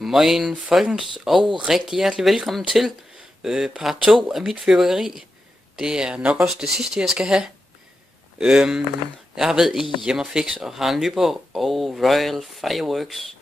Moin folkens, og rigtig hjertelig velkommen til øh, part 2 af mit fyrværkeri. Det er nok også det sidste, jeg skal have. Øhm, jeg har været i Hjemmefix og Harald Nyborg og Royal Fireworks.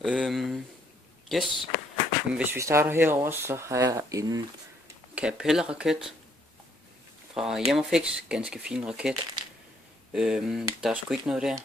Øhm, yes. Men hvis vi starter herover, så har jeg en kapelleraket fra Hjemmefix. Ganske fin raket. Øhm, der er sgu ikke noget der.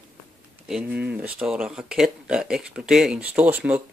Inden står der raket, der eksploderer i en stor smuk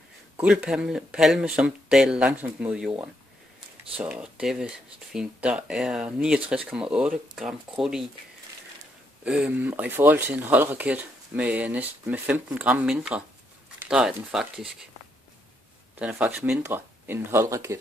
guldpalme, palme, som daler langsomt mod jorden. Så det er vist fint. Der er 69,8 gram krudt i. Øhm, og i forhold til en holdraket med, næst, med 15 gram mindre, der er den faktisk, den er faktisk mindre end en holdraket.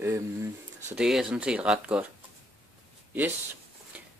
Øhm, så det er sådan set ret godt. Yes.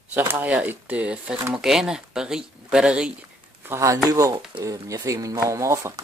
Så har jeg et øh, Fata Morgana batteri, batteri fra Harald Nyborg. Øhm, jeg fik min mor og morfar.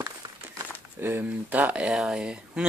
Øhm, der er øh,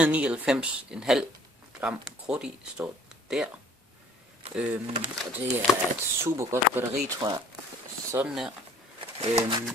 199,5 gram krudt i, står der. Øhm, og det er et super godt batteri, tror jeg. Sådan der. Øhm,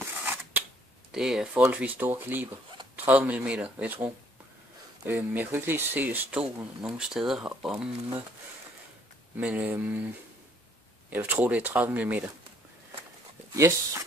det er forholdsvis store kaliber. 30 mm, vil jeg tro. Øhm, jeg kunne ikke lige se, det stod nogle steder heromme. Men øhm, jeg vil tro, det er 30 mm. Yes.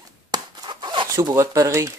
Super godt batteri.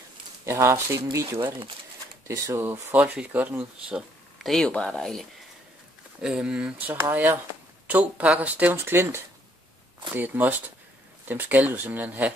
Jeg har set en video af det. Det så forholdsvis godt ud, så det er jo bare dejligt. Øhm, så har jeg to pakker Stævns Klint. Det er et must. Dem skal du simpelthen have.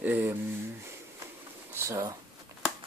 Øhm, så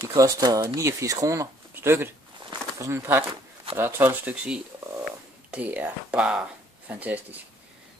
de koster 89 kroner stykket for sådan en pakke. Og der er 12 stykker i, og det er bare fantastisk.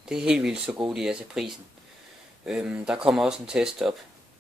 Det er helt vildt så gode de er til prisen. Øhm, der kommer også en test op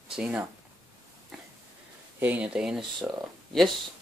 senere her en af dagene, så yes.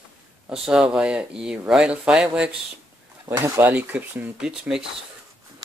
Og så var jeg i Royal Fireworks, hvor jeg bare lige købte sådan en blitzmix,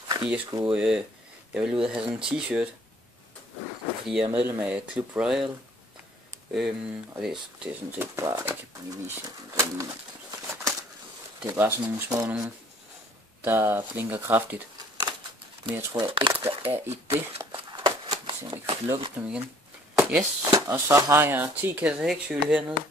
fordi jeg skulle, øh, jeg ville ud og have sådan en t-shirt, fordi jeg er medlem af Club Royal. Øhm, og det er, det er sådan set bare, jeg kan lige vise dem. Det er bare sådan nogle små nogle, der blinker kraftigt. Men jeg tror ikke, der er i det. Så jeg kan få lukket dem igen. Yes, og så har jeg 10 kasser hæksyl hernede.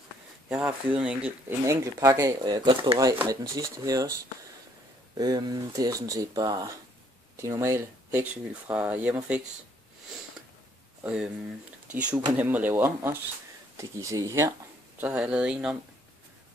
Jeg har fyret en enkelt, en enkelt pakke af, og jeg er godt på vej med den sidste her også. Øhm, det er sådan set bare de normale hæksyl fra Hjemmefix. Øhm, de er super nemme at lave om også. Det kan I se her. Så har jeg lavet en om.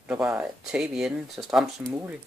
Der bare tape i enden, så stramt som muligt.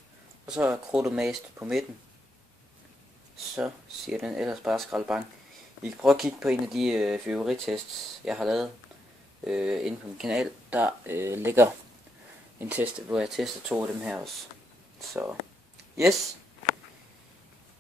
Og så er krudtet mast på midten. Så siger den ellers bare skraldbang. I kan prøve at kigge på en af de øh, fyrværitests, jeg har lavet øh, inde på min kanal. Der øh, ligger en test, hvor jeg tester to af dem her også. Så, yes.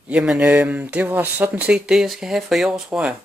Jamen, øh, det var sådan set det, jeg skal have for i år, tror jeg.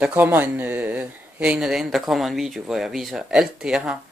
Der kommer en, øh, her en af dagen, der kommer en video, hvor jeg viser alt det, jeg har.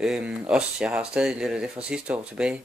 Øh, også, jeg har stadig lidt af det fra sidste år tilbage.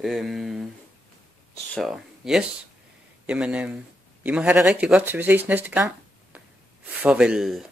Øh, så, yes. Jamen, øh, I må have det rigtig godt, til vi ses næste gang. Farvel.